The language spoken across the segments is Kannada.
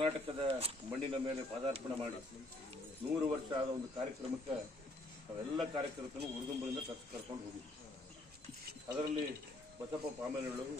ಕರ್ನಾಟಕದ ಮಣ್ಣಿನ ಮೇಲೆ ಪಾದಾರ್ಪಣೆ ಮಾಡಿ ನೂರು ವರ್ಷ ಆದ ಒಂದು ಕಾರ್ಯಕ್ರಮಕ್ಕೆ ಅವೆಲ್ಲ ಕಾರ್ಯಕರ್ತರು ಹುಡುಗಂಬರಿಂದ ಕರ್ಸ್ ಕರ್ಕೊಂಡು ಹೋಗಿದ್ವಿ ಅದರಲ್ಲಿ ಬಸಪ್ಪ ಪಾಮೇನವರು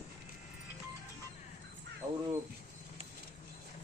ಅವರು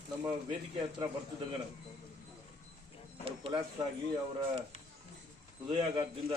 ನಮ್ಮ ವೇದಿಕೆ ಹತ್ರ ಬರ್ತಿದ್ದಂಗೆ ಅವರು ಕೊಲ್ಯಾಪ್ಸ್ ಆಗಿ ಅವರ ಹೃದಯಾಘಾತದಿಂದ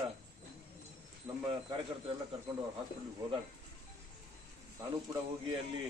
ನಮ್ಮ ಕಾರ್ಯಕರ್ತರೆಲ್ಲ ಕರ್ಕೊಂಡು ಅವ್ರ ಹಾಸ್ಪಿಟ್ಲಿಗೆ ಹೋದಾಗ, ನಾನು ಕೂಡ ಹೋಗಿ ಅಲ್ಲಿ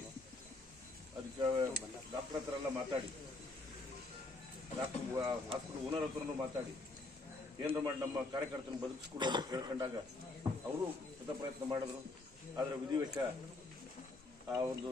ಡಾಕ್ಟರ್ ಹತ್ರ ಎಲ್ಲ ಮಾತಾಡಿ. ಡಾಕ್ಟರ್ ಹಾಸ್ಪಿಟಲ್ ಓನರ್ ಹತ್ರನೂ ಮಾತಾಡಿ. ಏನಾರ ಮಾಡಿ ನಮ್ಮ ಕಾರ್ಯಕರ್ತನ ಬದುಕಿಸ್ಕೊಡು ಅಂತ ಕೇಳ್ಕೊಂಡಾಗ ಅವರು ಕೃತ ಪ್ರಯತ್ನ ಮಾಡಿದ್ರು. ಆದರೆ ವಿಧಿವಶ ಆ ಒಂದು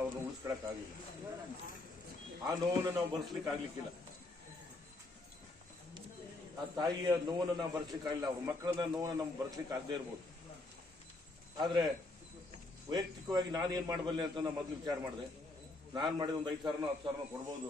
ಅವ್ರನ್ನ ಉಳಿಸ್ಕೊಳಕ್ಕಾಗಲಿಲ್ಲ. ಆ ನೋವನ್ನು ನಾವು ಬರ್ಸ್ಲಿಕ್ಕೆ ಆಗ್ಲಿಕ್ಕಿಲ್ಲ ಆ ತಾಯಿಯ ನೋವನ್ನು ನಾವು ಭರಿಸ್ಲಿಕ್ಕಾಗಿಲ್ಲ ಅವ್ರ ಮಕ್ಕಳನ್ನ ನೋವನ್ನು ನಾವು ಬರ್ಸ್ಲಿಕ್ಕೆ ಆಗದೆ ಇರ್ಬೋದು. ಆದರೆ ವೈಯಕ್ತಿಕವಾಗಿ ನಾನು ಏನು ಮಾಡಬಲ್ಲೆ ಅಂತ ನಾನು ಮೊದಲು ವಿಚಾರ ಮಾಡಿದೆ. ನಾನು ಮಾಡಿದ ಒಂದು ಐದು ಸಾವಿರನೋ ಹತ್ತು ಸಾವಿರನೋ ಕೊಡ್ಬೋದು.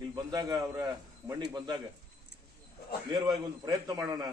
ಇಲ್ಲಿ ಬಂದಾಗ ಅವರ ಮಣ್ಣಿಗೆ ಬಂದಾಗ ನೇರವಾಗಿ ಒಂದು ಪ್ರಯತ್ನ ಮಾಡೋಣ.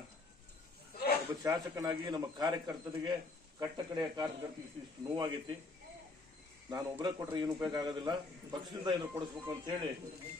ಒಬ್ಬ ಶಾಸಕನಾಗಿ ನಮ್ಮ ಕಾರ್ಯಕರ್ತರಿಗೆ ಕಟ್ಟ ಕಡೆಯ ಕಾರ್ಯಕರ್ತರಿಗೆ ಇಷ್ಟು ನೋವಾಗೈತಿ. ನಾನು ಒಬ್ಬರೇ ಕೊಟ್ಟರೆ ಏನು ಉಪಯೋಗ ಆಗೋದಿಲ್ಲ. ಪಕ್ಷದಿಂದ ಏನೋ ಕೊಡಿಸ್ಬೇಕು ಅಂತ ಹೇಳಿ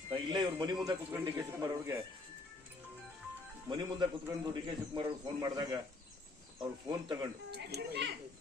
ನಾ ಇಲ್ಲೇ ಇವ್ರ ಮನೆ ಮುಂದೆ ಕುತ್ಕೊಂಡು ಡಿ ಕೆ ಶಿವಕುಮಾರ್ ಅವ್ರಿಗೆ ಮನೆ ಮುಂದೆ ಕುತ್ಕೊಂಡು ಡಿ ಕೆ ಶಿವಕುಮಾರ್ ಅವ್ರಿಗೆ ಫೋನ್ ಮಾಡಿದಾಗ ಅವ್ರು ಫೋನ್ ತಗೊಂಡು.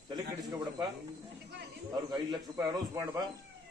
ತಲೆ ಕೆಡಿಸ್ಕೊಬಿಡಪ್ಪ. ಅವ್ರಿಗೆ ಐದು ಲಕ್ಷ ರೂಪಾಯಿ ಅನೌನ್ಸ್ ಮಾಡಬಾ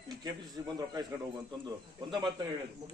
ಇಲ್ಲಿ ಕೆ ಪಿ ಸಿ ಸಿ ಬಂದು ರೊಕ್ಕ ಇಸ್ಕೊಂಡು ಹೋಗು ಅಂತಂದು ಒಂದೇ ಮಾತು ಹೇಳಿದ್ರು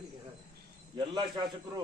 ಎಲ್ಲ ಶಾಸಕರು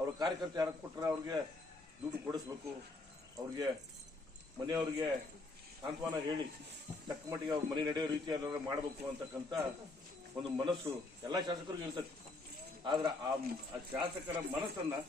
ಅವ್ರ ಕಾರ್ಯಕರ್ತ ಯಾರು ಕೊಟ್ಟರೆ ಅವ್ರಿಗೆ ದುಡ್ಡು ಕೊಡಿಸ್ಬೇಕು, ಅವ್ರಿಗೆ ಮನೆಯವ್ರಿಗೆ ಸಾಂತ್ವನ ಹೇಳಿ, ತಕ್ಕ ಮಟ್ಟಿಗೆ ಅವ್ರ ಮನೆ ನಡೆಯೋ ರೀತಿ ಏನಾದ್ರು ಮಾಡಬೇಕು ಅಂತಕ್ಕಂಥ ಒಂದು ಮನಸ್ಸು ಎಲ್ಲ ಶಾಸಕರಿಗೆ ಇರ್ತದೆ. ಆದ್ರೆ ಆ ಶಾಸಕರ ಮನಸ್ಸನ್ನು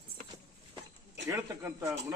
ಕೇಳ್ತಕ್ಕಂಥ ಗುಣ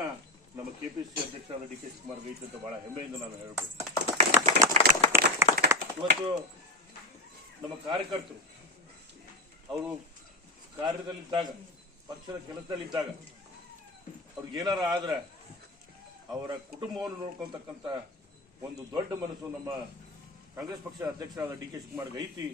ನಮ್ಮ ಕೆ ಪಿ ಸಿ ಅಧ್ಯಕ್ಷರಾದ ಡಿ ಕೆ ಶಿವಕುಮಾರ್ ಐತೆ ಅಂತ ಬಹಳ ಹೆಮ್ಮೆಯಿಂದ ನಾನು ಹೇಳ್ಬೋದು ಇವತ್ತು ನಮ್ಮ ಕಾರ್ಯಕರ್ತರು, ಅವರು ಕಾರ್ಯದಲ್ಲಿದ್ದಾಗ, ಪಕ್ಷದ ಕೆಲಸದಲ್ಲಿದ್ದಾಗ, ಅವ್ರಿಗೆ ಏನಾರ ಆದ್ರೆ ಅವರ ಕುಟುಂಬವನ್ನು ನೋಡ್ಕೊಳ್ತಕ್ಕಂಥ ಒಂದು ದೊಡ್ಡ ಮನಸ್ಸು ನಮ್ಮ ಕಾಂಗ್ರೆಸ್ ಪಕ್ಷದ ಅಧ್ಯಕ್ಷರಾದ ಡಿ ಕೆ ಶಿವಕುಮಾರ್ಗೆ ಐತಿ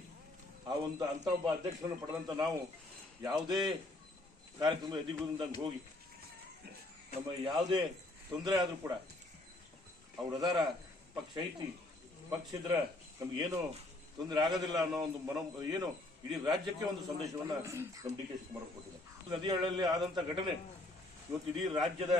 ಆ ಒಂದು ಅಂಥ ಒಬ್ಬ ಅಧ್ಯಕ್ಷರನ್ನು ಪಡೆದಂಥ ನಾವು ಯಾವುದೇ ಕಾರ್ಯಕ್ರಮ ಎದಿಗುದಂಗೆ ಹೋಗಿ ನಮ್ಮ ಯಾವುದೇ ತೊಂದರೆ ಆದರೂ ಕೂಡ ಅವ್ರ ಅದಾರ ಪಕ್ಷ ಐತಿ ಪಕ್ಷ ಇದ್ರೆ ನಮ್ಗೇನು ತೊಂದರೆ ಆಗೋದಿಲ್ಲ ಅನ್ನೋ ಒಂದು ಮನೋ, ಏನು ಇಡೀ ರಾಜ್ಯಕ್ಕೆ ಒಂದು ಸಂದೇಶವನ್ನ ನಮ್ಮ ಡಿ ಕೆ ಶಿವಕುಮಾರ್ ಕೊಟ್ಟಿದ್ದಾರೆ. ನದಿಹಳ್ಳಿಯಲ್ಲಿ ಆದಂತ ಘಟನೆ ಇವತ್ತು ಇಡೀ ರಾಜ್ಯದ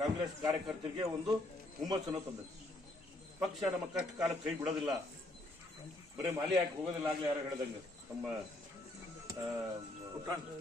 ಕಾಂಗ್ರೆಸ್ ಕಾರ್ಯಕರ್ತರಿಗೆ ಒಂದು ಹುಮ್ಮಸ್ಸನ್ನು ತಂದಿದೆ. ಪಕ್ಷ ನಮ್ಮ ಕಷ್ಟ ಕಾಲಕ್ಕೆ ಕೈ ಬಿಡೋದಿಲ್ಲ. ಬರೀ ಮಾಲಿ ಹಾಕಿ ಹೋಗೋದಿಲ್ಲ ಆಗ್ಲೇ ಯಾರು ಹೇಳ್ದಂಗೆ. ನಮ್ಮ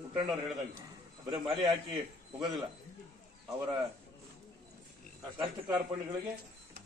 ಪುಟ್ಟಣ್ಣವ್ರು ಹೇಳ್ದಂಗೆ. ಬರೀ ಮಾಲಿ ಹಾಕಿ ಹೋಗೋದಿಲ್ಲ. ಅವರ ಕಷ್ಟ ಕಾರ್ಪಣ್ಯಗಳಿಗೆ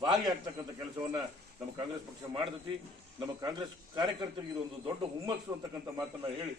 ಭಾಗಿಯಾಗ್ತಕ್ಕಂಥ ಕೆಲಸವನ್ನ ನಮ್ಮ ಕಾಂಗ್ರೆಸ್ ಪಕ್ಷ ಮಾಡ್ತೈತಿ. ನಮ್ಮ ಕಾಂಗ್ರೆಸ್ ಕಾರ್ಯಕರ್ತರಿಗೆ ಇದೊಂದು ದೊಡ್ಡ ಹುಮ್ಮಸ್ಸು ಅಂತಕ್ಕಂಥ ಮಾತನ್ನ ಹೇಳಿ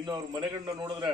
ಇನ್ನು ಅವ್ರ ಮನೆಗಳನ್ನ ನೋಡಿದ್ರೆ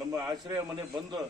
ನಮ್ಮ ಆಶ್ರಯ ಮನೆ ಬಂದು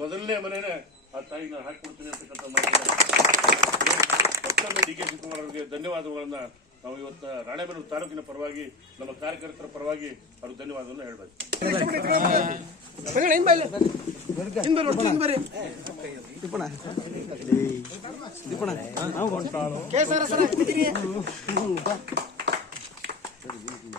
ಮೊದಲನೇ ಮನೆನೇ ಆ ತಾಯಿನ ಹಾಕಿಕೊಡ್ತೀನಿ ಅಂತಕ್ಕಂಥ ಮಾತನ್ನ ಡಿ ಕೆ ಶಿವಕುಮಾರ್ ಅವರಿಗೆ ಧನ್ಯವಾದಗಳನ್ನ ನಾವು ಇವತ್ತು ರಾಣೆಬೆನ್ನೂರು ತಾಲೂಕಿನ ಪರವಾಗಿ, ನಮ್ಮ ಕಾರ್ಯಕರ್ತರ ಪರವಾಗಿ ಅವ್ರಿಗೆ ಧನ್ಯವಾದವನ್ನು ಹೇಳ್ಬೇಕು.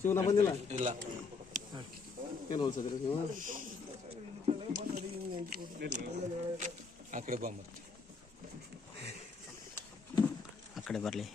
ಶಿವನ ಬಂದಿಲ್ಲ ಇಲ್ಲ ಏನು ಹೋಲ್ಸಿದ್ರಿ ನೀವು ಆ ಕಡೆ ಬಂದು ಆ ಕಡೆ ಬರಲಿ.